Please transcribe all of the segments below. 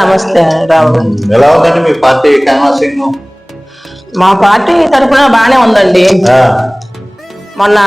నమస్తే రావు. ఎలా ఉందండి మీ పార్టీ క్యాన్వాసింగ్? మా పార్టీ తరఫున బాగానే ఉందండి. మొన్న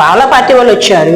పాల పార్టీ వాళ్ళు వచ్చారు.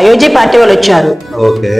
అయోధ్య పార్టీ వాళ్ళు వచ్చారు. ఓకే.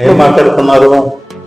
ఏం మాట్లాడుకున్నారు?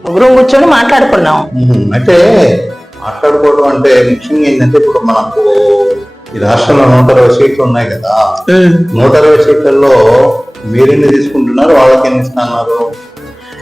ముగ్గురు కూర్చొని మాట్లాడుకున్నాం. అంటే మాట్లాడుకోవడం అంటే ముఖ్యంగా ఏంటంటే ఇప్పుడు మనకు ఈ రాష్ట్రంలో నూట ఇరవై సీట్లు ఉన్నాయి కదా. నూట ఇరవై సీట్లలో మీరెన్ని తీసుకుంటున్నారు? వాళ్ళకి ఎన్ని ఇస్తున్నారు?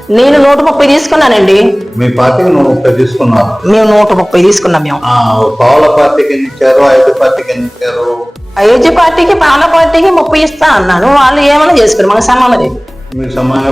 నేను నూట ముప్పై తీసుకున్నానండి. మీ పార్టీకి నూట ముప్పై తీసుకున్నారు. మేము నూట ముప్పై తీసుకున్నాం మేము. ఆ, పావుల పార్టీకి ఎన్ని ఇచ్చారు ఐదు పార్టీకి ఎన్ని ఇచ్చారు అయోధ్య పార్టీకి పాల పార్టీకి ముప్పై ఇస్తా అన్నాను వాళ్ళు ఏమైనా చేసుకున్నారు మాకు సంబంధం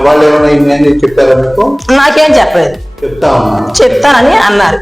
వాళ్ళు ఏమైనా ఇన్ని చెప్పారా మీకు? నాకేం చెప్పలేదు. చెప్తా ఉన్నాను చెప్తానని అన్నారు.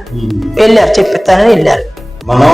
వెళ్ళారు చెప్పిస్తానని వెళ్ళారు. మనం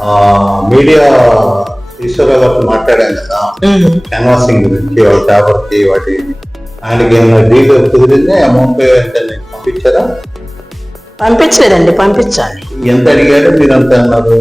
ఆ, మీడియా ఈశ్వరరావు గారితో మాట్లాడాం కదా. ఉమ్. క్యాన్వాసింగ్ గురించి వాళ్ళ పేపర్కి వాటి ఆయనకి ఏమైనా డీల్ కుదిరింది? అమౌంట్ ఎంత పంపించారా? పంపించలేదండి పంపించాలి. ఎంత అడిగారు? మీరు అంత అన్నారు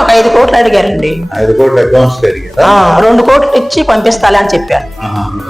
ఒక ఐదు కోట్లు అడిగారండి. ఐదు కోట్లు అడ్వాన్స్ అడిగారా? రెండు కోట్లు ఇచ్చి పంపిస్తాలే అని చెప్పారు.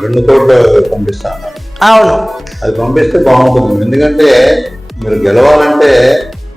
రెండు కోట్లు పంపిస్తా అన్నారు. అవును. అది పంపిస్తే బాగుంటుంది. ఎందుకంటే మీరు గెలవాలంటే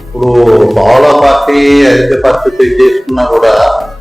ఇప్పుడు పావుల పార్టీ ఐదు పార్టీ చేసుకున్నా కూడా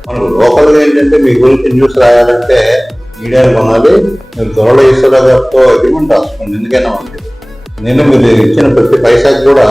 మనకు లోకల్గా ఏంటంటే మీ గురించి న్యూస్ రాయాలంటే మీడియాని కొనాలి మీరు దొరల ఈశ్వరరావు గారితో అగ్రిమెంట్ రాసుకోండి. ఎందుకైనా మంచిది. నేను మీరు ఇచ్చిన ప్రతి పైసాకి కూడా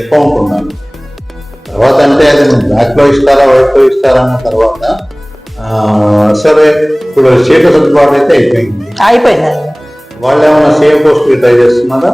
అకౌంట్ ఉన్నాను తర్వాత అంటే అది బ్లాక్లో ఇస్తారా వైట్లో ఇస్తారా అన్న తర్వాత సరే ఇప్పుడు సీట్ల సర్దుబాటు అయితే అయిపోయింది. అయిపోయిందండి వాళ్ళు ఏమైనా సీఎం పోస్ట్ ట్రై చేస్తున్నారా?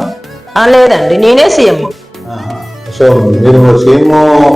లేదండి. నేనే సీఎం. సో మీరు సీఎం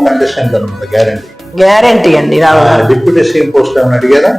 కంటెస్టెంట్ అనమాట గ్యారంటీ. గ్యారంటీ అండి. డిప్యూటీ సీఎం పోస్ట్ ఏమైనా అడిగారా?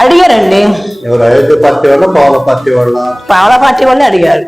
అడిగారండి. ఎవరు అయోధ్య పార్టీ వాళ్ళ పవన పార్టీ వాళ్ళ? పావల పార్టీ వాళ్ళే అడిగారు.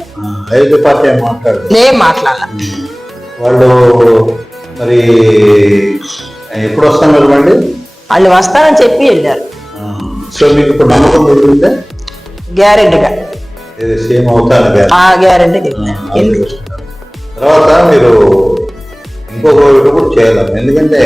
అయోధ్య పార్టీ ఏం మాట్లాడదు నేను మాట్లాడాల. వాళ్ళు మరి ఎప్పుడు వస్తున్నారు మళ్ళీ? వాళ్ళు వస్తారని చెప్పి వెళ్ళారు. సో మీకు ఇప్పుడు నమ్మకం కుదిరిందే గ్యారెంటీగా. ఇది సీఎం అవుతారు గ్యారెంటీ? తర్వాత మీరు ఇంకొక కూడా చేయాలి. ఎందుకంటే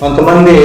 కొంతమంది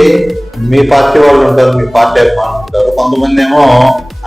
మీ పార్టీ వాళ్ళు ఉంటారు మీ పార్టీ అభిమానులు ఉంటారు. కొంతమంది ఏమో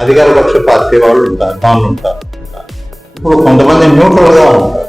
అధికార పక్ష పార్టీ వాళ్ళు ఉంటారు అభిమానులు ఉంటారు. ఇప్పుడు కొంతమంది న్యూట్రల్గా ఉంటారు.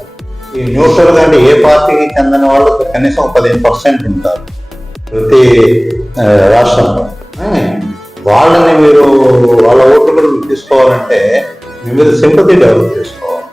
ఈ న్యూట్రల్గా అంటే ఏ పార్టీకి చెందిన వాళ్ళు కనీసం పదిహేను పర్సెంట్ ఉంటారు ప్రతి రాష్ట్రంలో. వాళ్ళని మీరు వాళ్ళ ఓట్లు తీసుకోవాలంటే మీ మీద సింపతి డెవలప్ చేసుకోవాలి.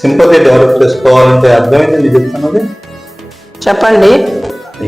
సింపతి డెవలప్ చేసుకోవాలంటే అర్థమైంది మీరు చెప్తున్నది? చెప్పండి.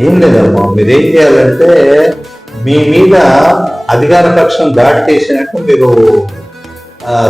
ఏం లేదమ్మా మీరు ఏం చేయాలంటే మీ మీద అధికార పక్షం దాడి చేసినట్టు మీరు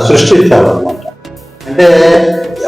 సృష్టించాలన్నమాట అంటే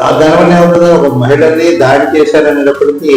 ఆ దానివల్ల ఏమవుతుంది ఒక మహిళని దాడి చేశారనేటప్పటికీ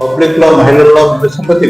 పబ్లిక్లో మహిళల్లో మీరు సింపతి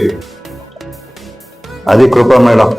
అది కృప మేడం.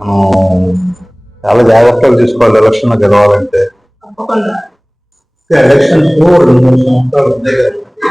మనం చాలా జాగ్రత్తలు తీసుకోవాలి ఎలక్షన్ గెలవాలంటే. ఎలక్షన్స్ రెండు మూడు సంవత్సరాలు ఉన్నాయి కాబట్టి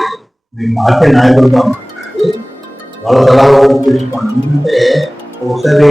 మీ పార్టీ నాయకులుగా. వాళ్ళ సలహా తీసుకోండి ఎందుకంటే ఒకసారి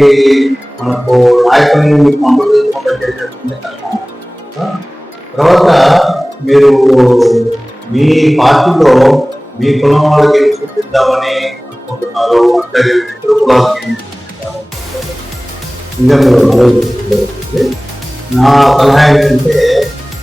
మనకు నాయకుల్ని మీకు పంపలు చేసేస్తుంది కష్టం తర్వాత మీరు మీ పార్టీలో మీ కులం వాళ్ళకి ఏం చూపిద్దామని అనుకుంటున్నారు అంటే ఇతర కులాలకి ఏం చూపిస్తారు? ఇంకా మీరు ఆలోచించుకోవాలి. నా సలహా ఏంటంటే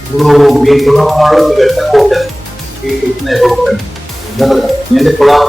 ఇప్పుడు మీ కులం వాళ్ళు మీరు ఎట్లా కోటేస్తారు మీకు ఇచ్చిన ఇవ్వకండి ఎందుకంటే కులం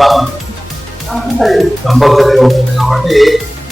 కంపల్సరీ ఉంటుంది కాబట్టి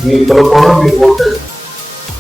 మీ కులకోణం మీకు ఓటేస్తారు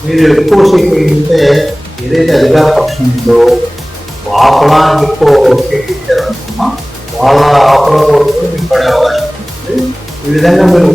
మీరు ఎక్కువ సీట్ ఉంటే ఏదైతే అధికార పక్షం ఉందో ఆ కులానికి ఎక్కువ సీట్ ఇచ్చారనుకున్నా వాళ్ళ ఆపల ఓట్లు మీకు పడే అవకాశం ఉంటుంది. ఈ విధంగా మీరు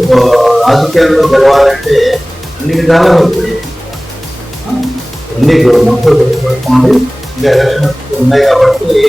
రాజకీయాల్లో గెలవాలంటే అన్ని విధాలుగా మీరు ప్రయత్నించాలి. అన్ని మొత్తం పెట్టుకోండి. ఇంకా ఎలక్షన్స్ ఉన్నాయి కాబట్టి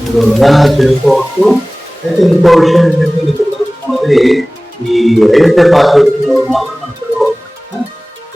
మీరు నిదానంగా చేసుకోవచ్చు. అయితే ఇంకో విషయం ఏంటంటే మీకు తెలుసుకున్నది ఈ మనం పిలవచ్చు.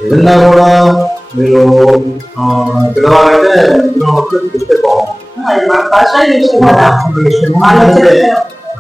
ఏదన్నా కూడా మీరు పిలవాలంటే చూస్తే బాగుంటుంది.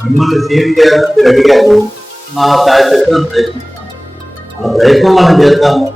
మిమ్మల్ని సేవ్ చేయాలని అడిగారు నా సాయశక్తులను ప్రయత్నిస్తాను మన ప్రయత్నం మనం చేద్దాము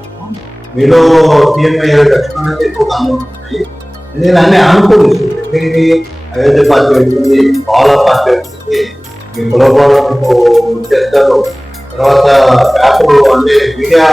మీలో సీఎం అయ్యే లక్షణాలు అయితే ఎక్కువ కనుగొంటున్నాయి నేను అన్ని అనుకూలిస్తుంది అయోధ్య పార్టీ వెళ్తుంది పాల పార్టీ వెళ్తుంది. మీ కులపాలకు చేస్తారు. తర్వాత పేపర్ అంటే మీడియా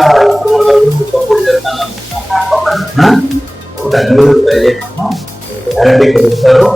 సపోర్ట్ చేస్తాను ట్రై చేస్తాను.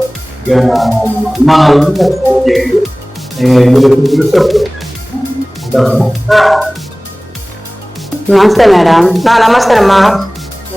ఫోన్ చేయండి మీరు ఉంటాను. నమస్తే మేడం. నా నమస్తే అమ్మా.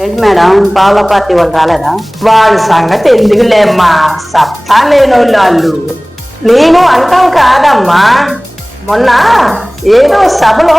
ఏంటి మేడం? పావుల పార్టీ వాళ్ళు రాలేదా? వాళ్ళ సంగతి ఎందుకులేమ్మా సత్తా లేనోళ్ళు వాళ్ళు. నేను అంటాం కాదమ్మా. మొన్న ఏదో సభలో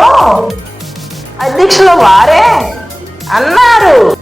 అధ్యక్షులు వారే అన్నారు.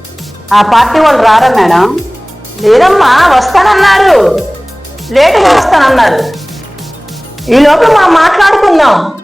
ఆ పార్టీ వాళ్ళు రారా మేడం? లేదమ్మా వస్తానన్నారు. లేటుగా వస్తానన్నారు. ఈ లోపల మనం మాట్లాడుకుందాం.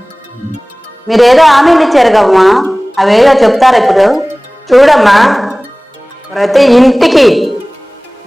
మీరేదో హామీలు ఇచ్చారు కమ్మా అవేదో చెప్తారా ఇప్పుడు? చూడమ్మా. ప్రతి ఇంటికి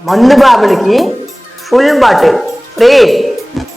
మందు బాబులకి ఫుల్ బాటిల్ ఫ్రీ.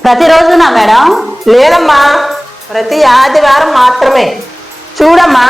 ప్రతిరోజునా మేడం? లేదమ్మా ప్రతి ఆదివారం మాత్రమే. చూడమ్మా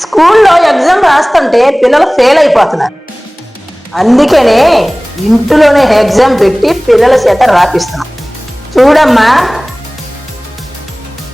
స్కూల్లో ఎగ్జామ్ రాస్తుంటే పిల్లలు ఫెయిల్ అయిపోతున్నారు. అందుకనే ఇంటిలోనే ఎగ్జామ్ పెట్టి పిల్లల చేత రాపిస్తున్నాం. చూడమ్మా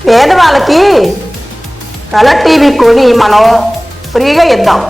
పేదవాళ్ళకి కలర్ టీవీ కొని మనం ఫ్రీగా ఇద్దాం.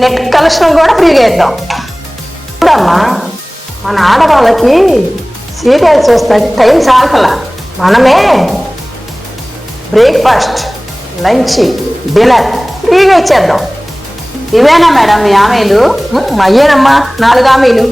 నెట్ కలెక్షన్ కూడా ఫ్రీగా ఇద్దాం. చూడమ్మా మన ఆడవాళ్ళకి సీరియల్స్ వస్తాయి టైం చాలకల మనమే బ్రేక్ఫాస్ట్ లంచ్ డిన్నర్ ఫ్రీగా ఇచ్చేద్దాం. ఇవేనా మేడం మీ ఉమ్, అయ్యేనమ్మా నాలుగు హామీలు.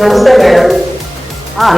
నమస్తే మేడం.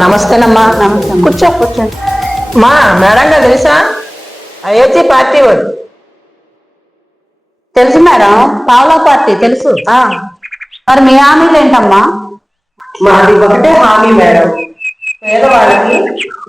నమస్తేనమ్మా. నమస్తే. కూర్చో కూర్చోండి మా మేడం గారు తెలుసా? అయోధ్య పార్టీ వాడు తెలుసు మేడం పావుల పార్టీ తెలుసు. ఆ, మరి మీ హామీలు ఏంటమ్మా? మాది ఒకటే హామీ మేడం. పేదవాళ్ళకి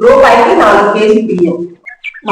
రూపాయికి నాలుగు కేజీ బియ్యం.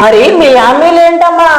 మరి మీ హామీలు ఏంటమ్మా?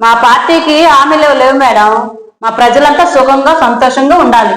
మా పార్టీకి హామీలు లేవు మేడం. మా ప్రజలంతా సుఖంగా సంతోషంగా ఉండాలి.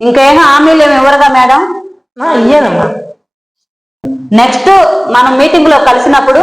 ఇంకేం హామీలు ఏమి ఇవ్వరుగా మేడం? ఇయ్యేనమ్మా నెక్స్ట్ మనం మీటింగ్లో కలిసినప్పుడు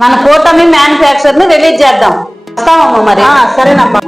మన కూటమి మ్యానుఫ్యాక్చర్ని రిలీజ్ చేద్దాం. వస్తామమ్మా మరి? ఆ, సరేనమ్మా.